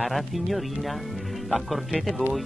Cara signorina, accorgete voi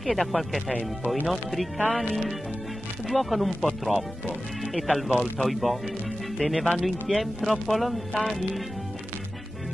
che da qualche tempo i nostri cani giocano un po' troppo e talvolta, oibò, se ne vanno insieme troppo lontani.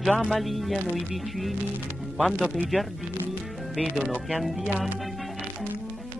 Già malignano i vicini quando per i giardini vedono che andiamo.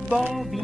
Bobby,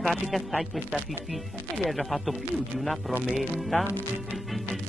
pratica sai questa fifì e le ha già fatto più di una promessa.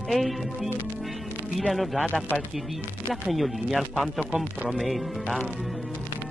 E sì, filano già da qualche dì la cagnolina alquanto compromessa.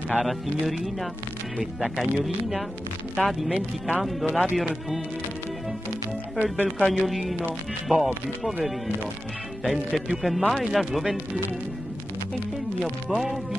Cara signorina, questa cagnolina sta dimenticando la virtù. E il bel cagnolino, Bobby, poverino, sente più che mai la gioventù. E se il mio Bobby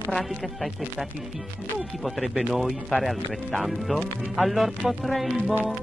pratica sai questa fifì, non si potrebbe noi fare altrettanto? Allora potremmo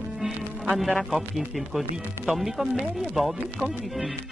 andare a coppie insieme così, Tommy con Mary e Bobby con Fifi.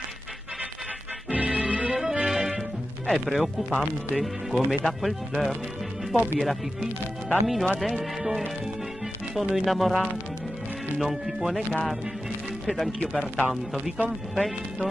È preoccupante come da quel flirt Bobby e la Fifi, cammino adesso, sono innamorati, non si può negare, ed anch'io pertanto vi confesso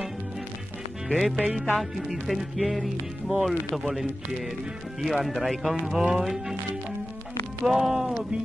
che per i taciti sentieri, molto volentieri, io andrei con voi. Bobby,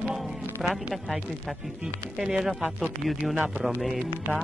pratica sai questa Fifi e le già fatto più di una promessa.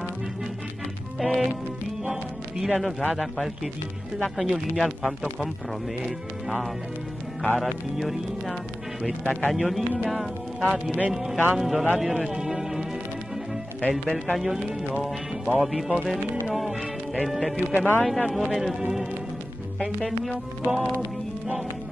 E sì, filano già da qualche dì la cagnolina alquanto compromessa. Cara signorina, questa cagnolina sta dimenticando la virtù. E il bel cagnolino, Bobby poverino, sente più che mai la gioventù. E se il mio Bobby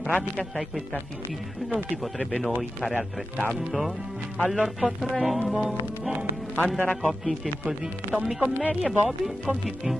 pratica sai questa fifì, non si potrebbe noi fare altrettanto? Allora potremmo andare a coppie insieme così, Tommy con Mary e Bobby con Fifi.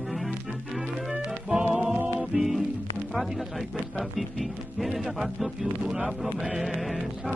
Bobby, pratica sai questa fifì, viene già fatto più di una promessa.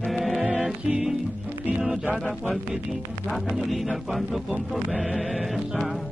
Eh sì, filano già da qualche dì, la cagnolina alquanto compromessa.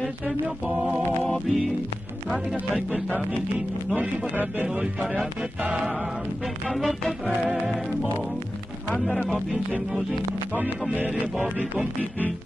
E se il mio Bobby pratica sai questa fifì, non si potrebbe noi fare altrettanto, allora potremmo andare a coppie insieme così, Tommy con Mary e Bobby con Fifi.